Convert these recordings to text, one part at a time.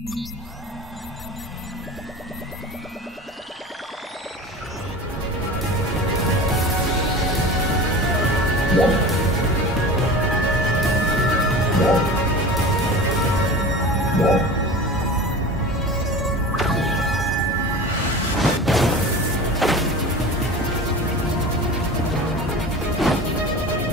アー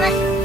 ま。